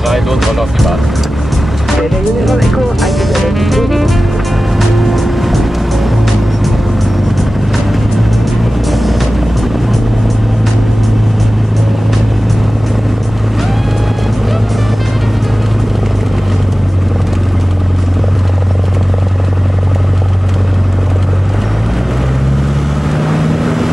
bereit und soll auf die Bahn.